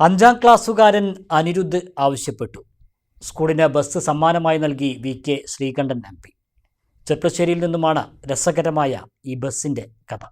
അഞ്ചാം ക്ലാസ്സുകാരൻ അനിരുദ്ധ് ആവശ്യപ്പെട്ടു. സ്കൂളിന് ബസ് സമ്മാനമായി നൽകി V K Sreekandan M P. ചെർപ്പശ്ശേരിയിൽ നിന്നുമാണ് രസകരമായ ഈ ബസ്സിന്റെ കഥ.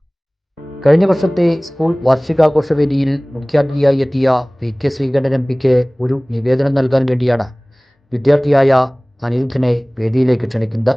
കഴിഞ്ഞ വർഷത്തെ സ്കൂൾ വാർഷികാഘോഷ വേദിയിൽ മുഖ്യാതിഥിയായി എത്തിയ വി കെ ശ്രീകണ്ഠൻ എം പിക്ക് ഒരു നിവേദനം നൽകാൻ വേണ്ടിയാണ് വിദ്യാർത്ഥിയായ അനിരുദ്ധനെ വേദിയിലേക്ക് ക്ഷണിക്കുന്നത്.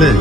അല്ലേ?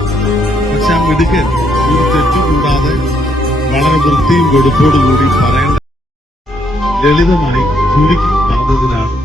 പക്ഷെ ആ മിടുക്കൻ. ഒരു തെറ്റുകൂടാതെ വളരെ വൃത്തിയും വെടുപ്പോടും കൂടി പറയേണ്ട ലളിതമായി ചുരുക്കി പറഞ്ഞതിനാണ്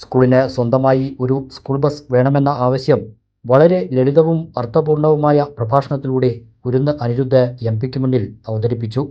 സ്കൂളിന് സ്വന്തമായി ഒരു സ്കൂൾ ബസ് വേണമെന്ന ആവശ്യം വളരെ ലളിതവും അർത്ഥപൂർണവുമായ പ്രഭാഷണത്തിലൂടെ കുരുന്ന് അനിരുദ്ധ എം പിക്ക് മുന്നിൽ അവതരിപ്പിച്ചു.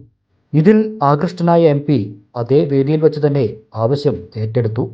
ഇതിൽ ആകൃഷ്ടനായ എം പി അതേ വേദിയിൽ വെച്ച് തന്നെ ആവശ്യം ഏറ്റെടുത്തു.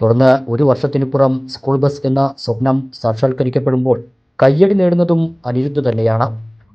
തുടർന്ന് ഒരു വർഷത്തിനുപുറം സ്കൂൾ ബസ് എന്ന സ്വപ്നം സാക്ഷാത്കരിക്കപ്പെടുമ്പോൾ കയ്യടി നേടുന്നതും അനിരുദ്ധ തന്നെയാണ്.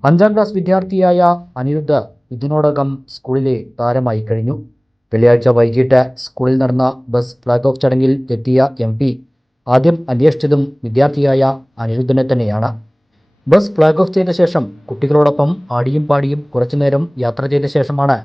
അഞ്ചാം ക്ലാസ് വിദ്യാർത്ഥിയായ അനിരുദ്ധ ഇതിനോടകം സ്കൂളിലെ താരമായി കഴിഞ്ഞു. വെള്ളിയാഴ്ച വൈകിട്ട് സ്കൂളിൽ നടന്ന ബസ് ഫ്ലാഗ് ഓഫ് ചടങ്ങിൽ എത്തിയ എം പി ആദ്യം അന്വേഷിച്ചതും വിദ്യാർത്ഥിയായ അനിരുദ്ധനെ തന്നെയാണ്. ബസ് ഫ്ലാഗ് ഓഫ് ചെയ്ത ശേഷം കുട്ടികളോടൊപ്പം ആടിയും പാടിയും കുറച്ചുനേരം യാത്ര ചെയ്ത ശേഷമാണ്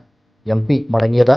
എം പി മടങ്ങിയത്.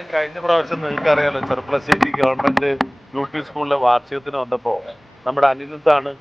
ഞാൻ കഴിഞ്ഞ പ്രാവശ്യം നിങ്ങൾക്ക് അറിയാലോ ചെറുപ്പളശ്ശേരി ഗവൺമെന്റ് യു പി സ്കൂളിലെ വാർഷികത്തിന് വന്നപ്പോൾ നമ്മുടെ അനിരുദ്ധാണ്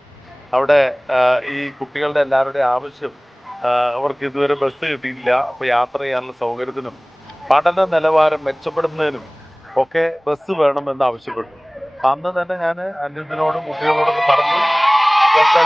അവിടെ ഈ കുട്ടികളുടെ എല്ലാവരുടെയും ആവശ്യം അവർക്ക് ഇതുവരെ ബസ് കിട്ടിയില്ല അപ്പോൾ യാത്ര ചെയ്യാനുള്ള സൗകര്യത്തിനും പഠന നിലവാരം മെച്ചപ്പെടുന്നതിനും ഒക്കെ ബസ് വേണമെന്ന് ആവശ്യപ്പെട്ടു. അന്ന് തന്നെ ഞാൻ അനിരുദ്ധിനോടും കുട്ടികളോടൊക്കെ പറഞ്ഞു ബസ്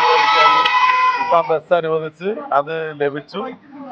ഇപ്പം ബസ് അനുവദിച്ച് അത് ലഭിച്ചു.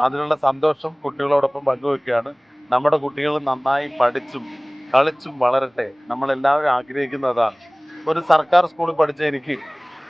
അതിനുള്ള സന്തോഷം കുട്ടികളോടൊപ്പം പങ്കുവെക്കുകയാണ്. നമ്മുടെ കുട്ടികൾ നന്നായി പഠിച്ചും കളിച്ചും വളരട്ടെ. നമ്മളെല്ലാവരും ആഗ്രഹിക്കുന്നതാണ്. ഒരു സർക്കാർ സ്കൂളിൽ പഠിച്ച എനിക്ക്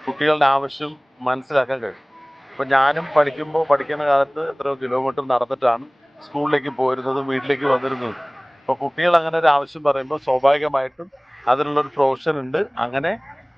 കുട്ടികളുടെ ആവശ്യം മനസ്സിലാക്കാൻ കഴിയും. അപ്പം ഞാനും പഠിക്കുമ്പോൾ പഠിക്കുന്ന കാലത്ത് എത്രയോ കിലോമീറ്റർ നടന്നിട്ടാണ് സ്കൂളിലേക്ക് പോയിരുന്നതും വീട്ടിലേക്ക് വന്നിരുന്നതും. അപ്പോൾ കുട്ടികൾ അങ്ങനെ ഒരു ആവശ്യം പറയുമ്പോൾ സ്വാഭാവികമായിട്ടും അതിനുള്ളൊരു പ്രൊഫഷൻ ഉണ്ട്. അങ്ങനെ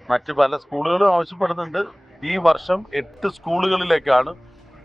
മറ്റു പല സ്കൂളുകളും ആവശ്യപ്പെടുന്നുണ്ട്. ഈ വർഷം എട്ട് സ്കൂളുകളിലേക്കാണ്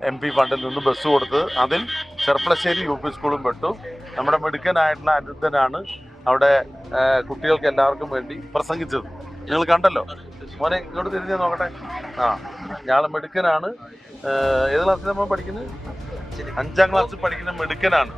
എം പി ഫണ്ടിൽ നിന്ന് ബസ് കൊടുത്ത് അതിൽ ചെർപ്പളശ്ശേരി യു പി സ്കൂളും പെട്ടു. നമ്മുടെ മിടുക്കനായിട്ടുള്ള അനിരുദ്ധനാണ് അവിടെ കുട്ടികൾക്ക് എല്ലാവർക്കും വേണ്ടി പ്രസംഗിച്ചത്. നിങ്ങൾ കണ്ടല്ലോ? മോനെ ഇങ്ങോട്ട് തിരിഞ്ഞ് നോക്കട്ടെ. ആ ഞങ്ങൾ മിടുക്കനാണ്. ഏത് ക്ലാസ്സിൽ നമ്മൾ പഠിക്കുന്നത് അഞ്ചാം ക്ലാസ്സിൽ പഠിക്കുന്ന മിടുക്കനാണ്.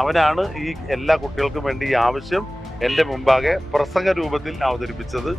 അവനാണ് ഈ എല്ലാ കുട്ടികൾക്കും വേണ്ടി ഈ ആവശ്യം എന്റെ മുമ്പാകെ പ്രസംഗ രൂപത്തിൽ അവതരിപ്പിച്ചത്.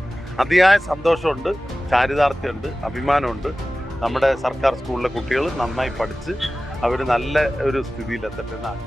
അതിയായ സന്തോഷമുണ്ട് ചാരിതാർത്ഥ്യമുണ്ട് അഭിമാനമുണ്ട്. നമ്മുടെ സർക്കാർ സ്കൂളിലെ കുട്ടികൾ നന്നായി പഠിച്ച് അവർ നല്ല ഒരു സ്ഥിതിയിലെത്തട്ടെ എന്നാണ്.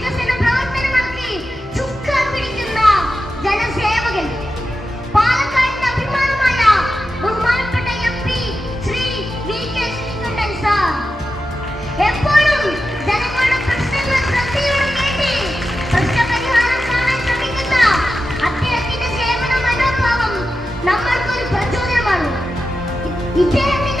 Damn me.